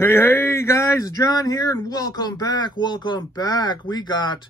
Hey, hey, guys, John here, and welcome back, welcome back. We got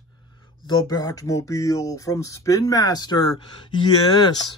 the Batmobile from Spin Master. Yes.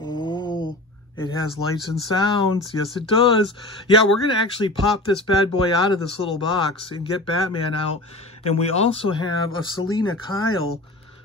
Oh, it has lights and sounds. Yes, it does. Yeah, we're going to actually pop this bad boy out of this little box and get Batman out. And we also have a Selina Kyle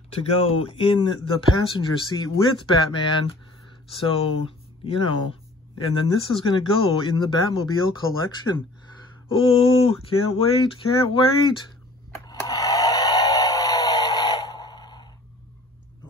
to go in the passenger seat with Batman. So, you know, and then this is going to go in the Batmobile collection. Oh, can't wait, can't wait.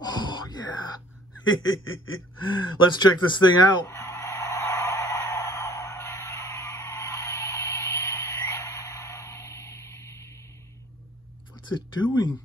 Oh, yeah. Let's check this thing out. What's it doing?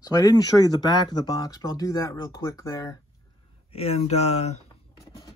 So I didn't show you the back of the box, but I'll do that real quick there. And, uh,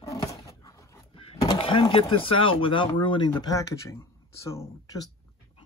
you can get this out without ruining the packaging. So just,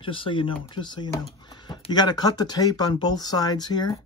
just so you know, just so you know. You got to cut the tape on both sides here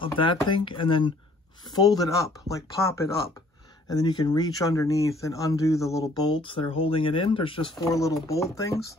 of that thing and then fold it up, like pop it up. And then you can reach underneath and undo the little bolts that are holding it in. There's just four little bolt things.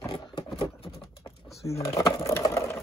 See, they're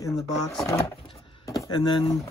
in the box here. And then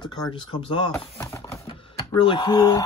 the car just comes off. Really cool.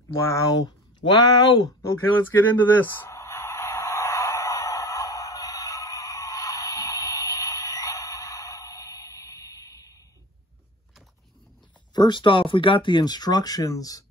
Wow. Wow. Okay, let's get into this. First off, we got the instructions.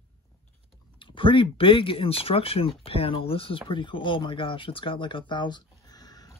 Pretty big instruction panel. This is pretty cool. Oh my gosh, it's got like a thousand,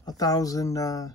a thousand, uh,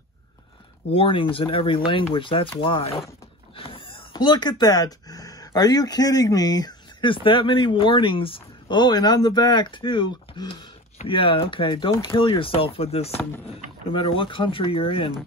warnings in every language. That's why. Look at that. Are you kidding me? There's that many warnings. Oh, and on the back too. Yeah, okay. Don't kill yourself with this, and no matter what country you're in.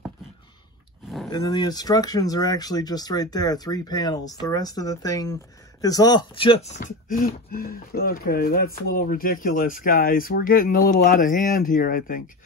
And then the instructions are actually just right there, three panels. The rest of the thing is all just... okay, that's a little ridiculous, guys. We're getting a little out of hand here, I think.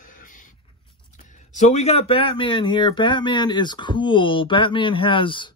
So we got Batman here. Batman is cool. Batman has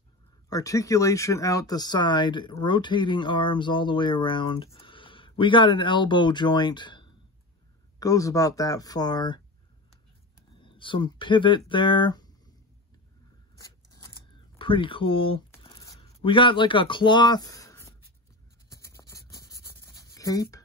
articulation out the side, rotating arms all the way around. We got an elbow joint. Goes about that far. Some pivot there. Pretty cool. We got like a cloth cape.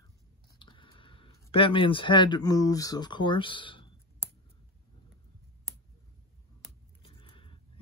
Batman's head moves, of course.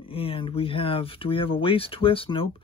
And we have, do we have a waist twist? Nope.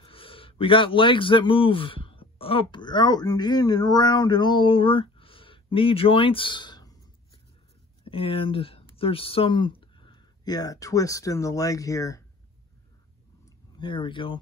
We got legs that move up, out, and in, and around, and all over. Knee joints. And there's some, yeah, twist in the leg here. There we go.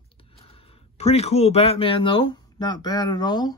Pretty cool Batman, though. Not bad at all.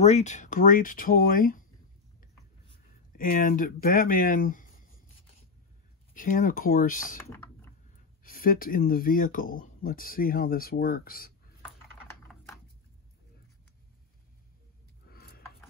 Great, great toy. And Batman can, of course, fit in the vehicle. Let's see how this works.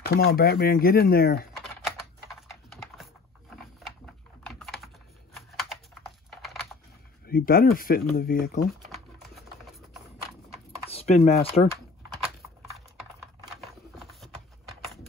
Come on, Batman, get in there. He better fit in the vehicle. Spin Master.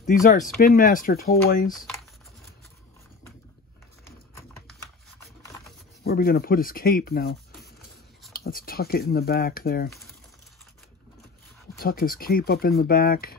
These are Spin Master toys. Where are we going to put his cape now? Let's tuck it in the back there. We'll tuck his cape up in the back.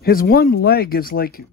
His one leg is like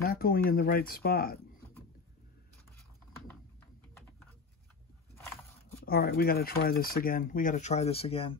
not going in the right spot. All right, we got to try this again. We got to try this again.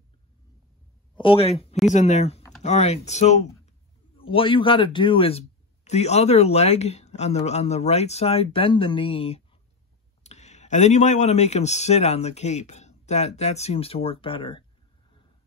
Okay, he's in there. All right, so what you got to do is the other leg on the on the right side, bend the knee. And then you might want to make him sit on the cape. That that seems to work better.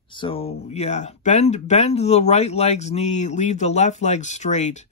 So, yeah, bend bend the right leg's knee, leave the left leg straight,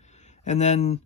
and then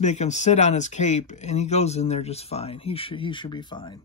make him sit on his cape and he goes in there just fine. He should he should be fine.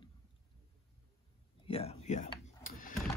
Yeah, yeah.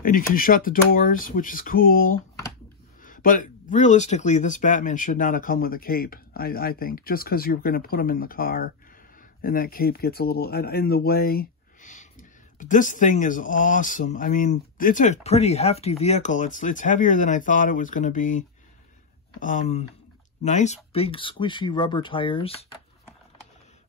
And you can shut the doors, which is cool. But realistically, this Batman should not have come with a cape, I, I think. Just because you're going to put him in the car and that cape gets a little in the way. But this thing is awesome. I mean, it's a pretty hefty vehicle. It's it's heavier than I thought it was going to be. Um, nice big squishy rubber tires.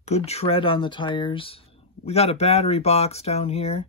Good tread on the tires. We got a battery box down here.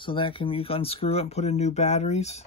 So that can, you unscrew it and put in new batteries.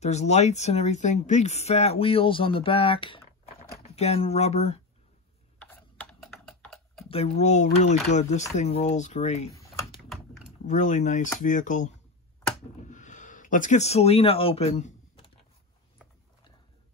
There's lights and everything. Big fat wheels on the back. Again, rubber. They roll really good. This thing rolls great. Really nice vehicle. Let's get Selina open.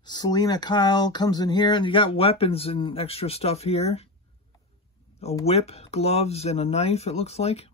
Selina Kyle comes in here and you got weapons and extra stuff here. A whip, gloves, and a knife, it looks like.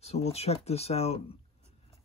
So we'll check this out.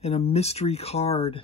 And a mystery card.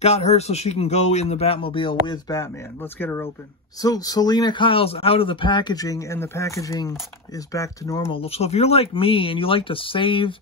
Got her so she can go in the Batmobile with Batman. Let's get her open. So Selina Kyle's out of the packaging and the packaging is back to normal. So if you're like me and you like to save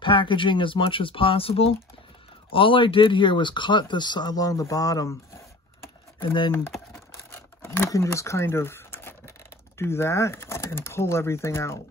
packaging as much as possible, all I did here was cut this along the bottom and then you can just kind of do that and pull everything out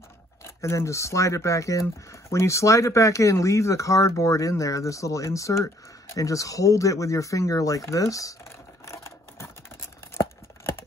and then just slide it back in. When you slide it back in, leave the cardboard in there, this little insert, and just hold it with your finger like this.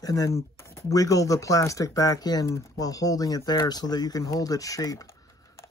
And then wiggle the plastic back in while holding it there so that you can hold its shape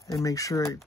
and make sure it,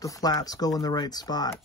the flaps go in the right spot.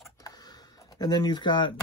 And then you've got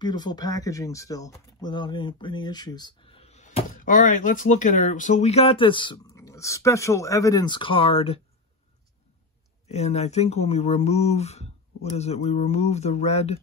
beautiful packaging still without any, any issues. All right, let's look at her. So we got this special evidence card. And I think when we remove, what is it? We remove the red,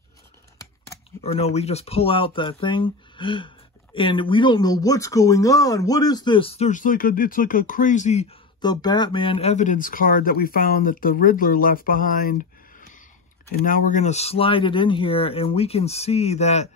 or no, we just pull out that thing. And we don't know what's going on. What is this? There's like a, it's like a crazy, the Batman evidence card that we found that the Riddler left behind. And now we're going to slide it in here and we can see that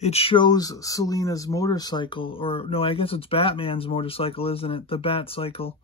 it shows Selina's motorcycle. Or, no, I guess it's Batman's motorcycle, isn't it? The Bat cycle.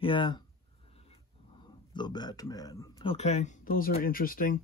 Yeah. The Batman. Okay, those are interesting.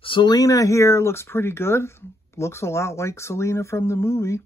Selina here looks pretty good. Looks a lot like Selena from the movie.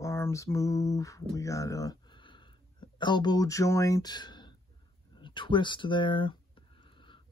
Arms move. We got a elbow joint. twist there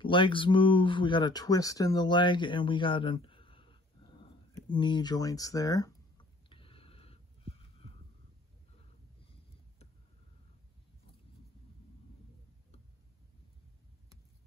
legs move. We got a twist in the leg and we got a knee joints there.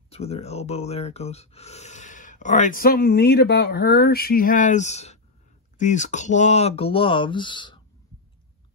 It's with her elbow there it goes. All right, something neat about her. She has these claw gloves.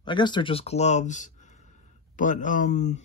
I guess they're just gloves. But um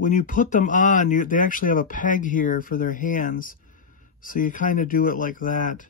when you put them on, you, they actually have a peg here for their hands. So you kind of do it like that.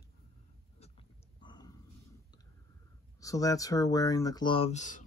So that's her wearing the gloves.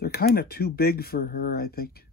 They're kind of too big for her, I think.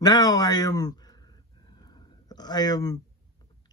now I am, I am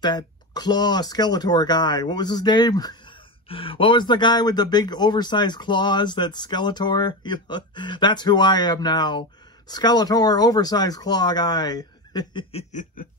that claw Skeletor guy. What was his name? what was the guy with the big oversized claws that Skeletor? You know, that's who I am now. Skeletor oversized claw guy.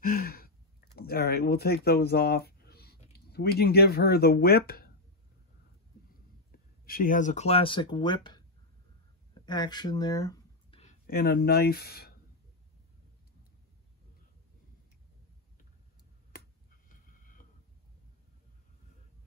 All right, we'll take those off. We can give her the whip. She has a classic whip action there and a knife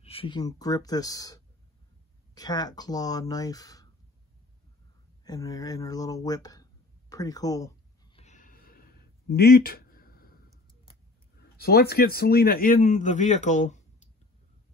she can grip this cat claw knife in her, in her little whip. Pretty cool. Neat. So let's get Selina in the vehicle.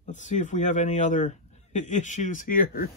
Let's see if we have any other issues here.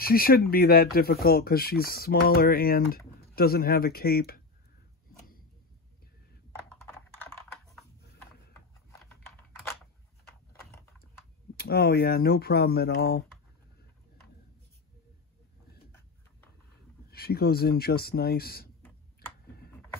she shouldn't be that difficult because she's smaller and doesn't have a cape. Oh yeah, no problem at all. She goes in just nice.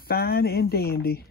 Fine and dandy.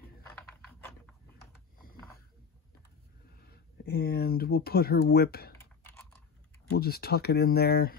And we'll put her whip We'll just tuck it in there.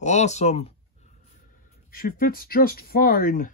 Awesome. She fits just fine.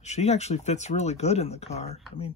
She actually fits really good in the car. I mean,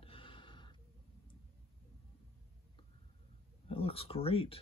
that looks great.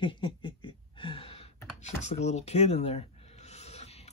she looks like a little kid in there.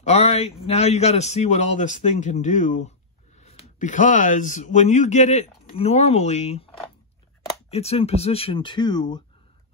All right, now you got to see what all this thing can do. Because when you get it normally, it's in position two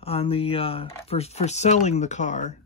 on the, uh, for, for selling the car.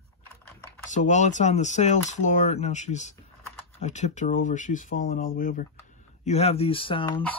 So while it's on the sales floor, now she's, I tipped her over, she's fallen all the way over. You have these sounds.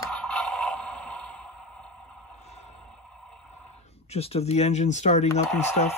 Just of the engine starting up and stuff.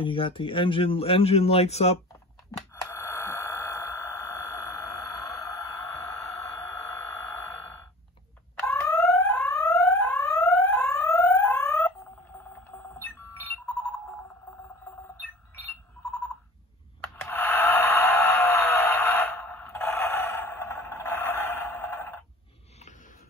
And you got the engine, engine lights up.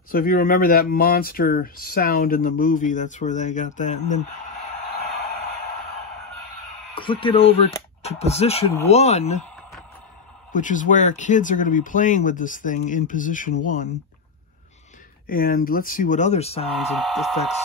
So if you remember that monster sound in the movie, that's where they got that. And then click it over to position one, which is where kids are going to be playing with this thing in position one. And let's see what other sounds and effects.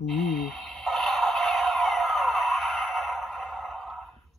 Ooh.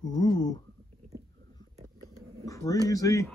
Ooh crazy.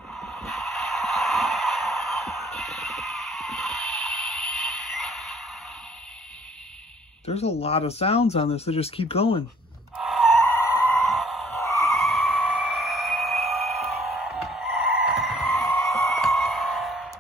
There's a lot of sounds on this. They just keep going.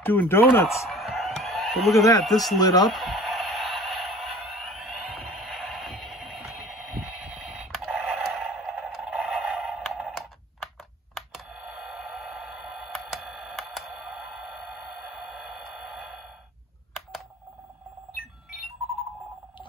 Doing donuts. But look at that. This lit up.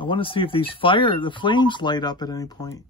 I want to see if these fire, the flames light up at any point.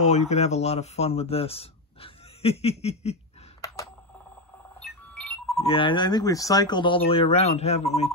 Oh, you can have a lot of fun with this. yeah, I think we've cycled all the way around, haven't we?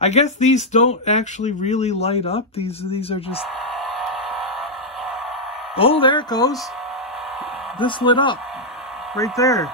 I guess these don't actually really light up. These these are just... Oh, there it goes. This lit up. Right there.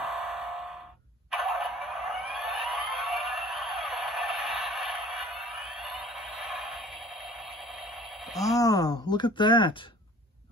Oh, look at that.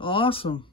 Awesome.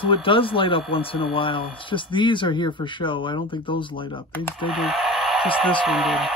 So it does light up once in a while. It's just these are here for show. I don't think those light up. They, they do. Just this one did.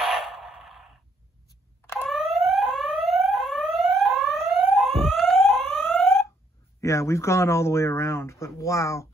Yeah, we've gone all the way around, but wow.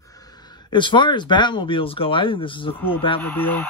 As far as Batmobiles go, I think this is a cool Batmobile.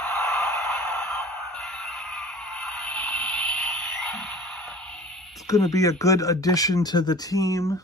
It's going to be a good addition to the team.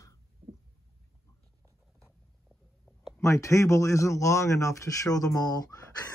My table isn't long enough to show them all.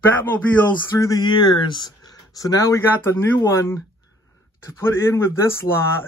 Batmobiles through the years. So now we got the new one to put in with this lot.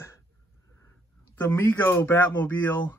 The Mego Batmobile.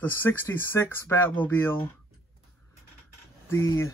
The 66 Batmobile. The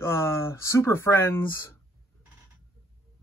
uh, Super Friends.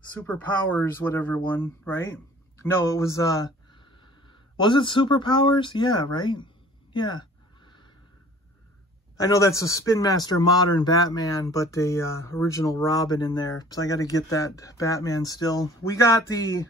Super Powers, whatever one, right? No, it was, uh, was it Super Powers? Yeah, right? Yeah. I know that's a Spin Master Modern Batman, but the uh, original Robin in there. So I got to get that Batman still. We got the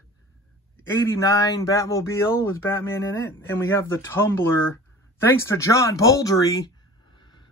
89 Batmobile with Batman in it. And we have the Tumbler, thanks to John Boldry,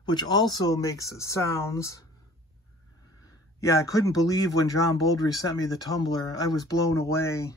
which also makes sounds. Yeah, I couldn't believe when John Boldry sent me the Tumbler. I was blown away.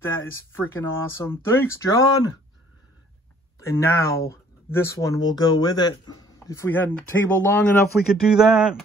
That is freaking awesome. Thanks, John. And now this one will go with it. If we had a table long enough, we could do that.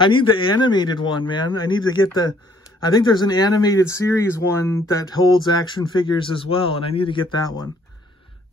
I need the animated one, man. I need to get the... I think there's an animated series one that holds action figures as well, and I need to get that one.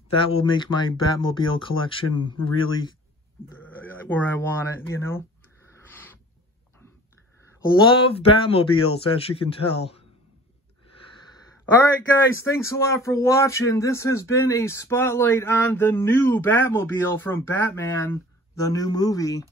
That will make my Batmobile collection really uh, where I want it, you know? Love Batmobiles, as you can tell. All right, guys, thanks a lot for watching. This has been a spotlight on the new Batmobile from Batman, the new movie.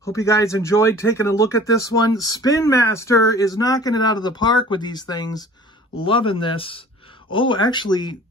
Hope you guys enjoyed taking a look at this one. Spin Master is knocking it out of the park with these things. Loving this. Oh, actually,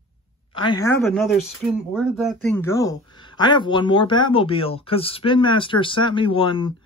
I have another spin. Where did that thing go? I have one more Batmobile because Spin Master sent me one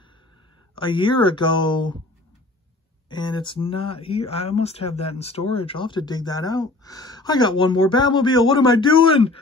a year ago and it's not here. I must have that in storage. I'll have to dig that out. I got one more Batmobile. What am I doing?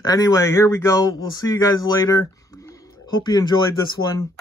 anyway, here we go. We'll see you guys later. Hope you enjoyed this one.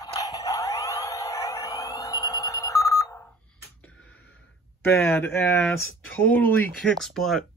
Badass. Totally kicks butt.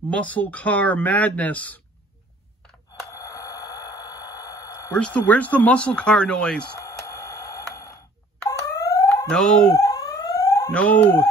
Muscle car madness. Where's the where's the muscle car noise? No. No.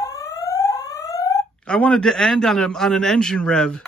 I wanted to end on a, on an engine rev.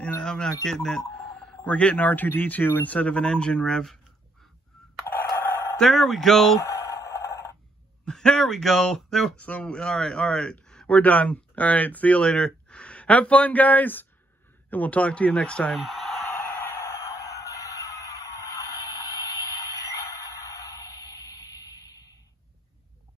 And I'm not getting it. We're getting R2-D2 instead of an engine rev. There we go. There we go. There was so all right, all right. We're done. All right, see you later. Have fun, guys, and we'll talk to you next time.